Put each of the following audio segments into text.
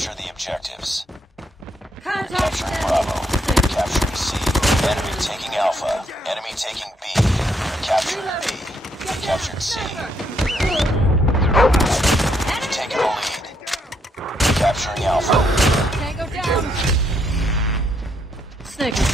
Capture the objectives. Contact Capturing enemy. Bravo. Capturing C. Enemy taking Alpha. Enemy taking B. Capturing B. Captured C. Taking the lead. Capturing Alpha. Tango down. Snickers.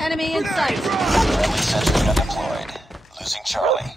Enemy in sight. Friendly sentry gun deployed. Losing Charlie.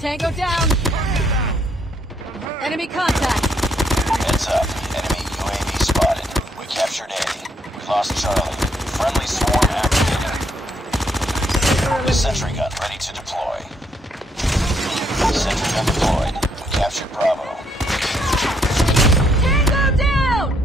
Tango down. Enemy contact. Heads up. Enemy UAV spotted. We captured A. We lost Charlie. Friendly swarm activated. Sentry gun ready to deploy. Sentry gun deployed. We captured Bravo. Tango down.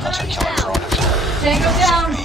Hunter killer drone deployed. Tango down. B.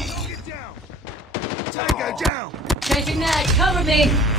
Tango down! Changing mag. Cover me.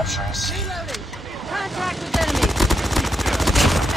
Capturing C. Reloading. Contact with enemy.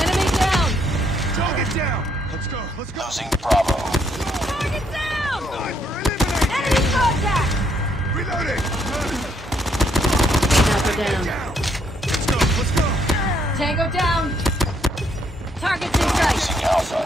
Enemy down. Target down! Let's go, let's go! Losing Bravo. Target down. Sniper, eliminate! Enemy contact. Reloading! Sniper down. Down! Let's go, let's go! Tango down. Targets in sight. Losing Alpha.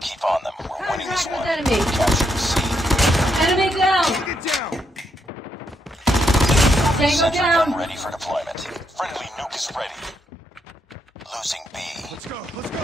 Keep on them. We're winning this Contact with one. enemy. Capturing C. Enemy down. Target down! Tango down. ready for deployment. Friendly nuke is ready. Losing B. Let's go, let's go!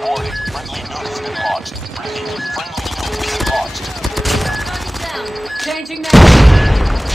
Warning. Friendly nuke has been launched. Friendly friendly nuke has been launched. Target down. Changing mag.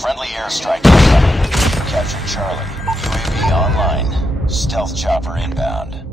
Friendly airstrike. Capturing Charlie. UAV online. Stealth chopper inbound.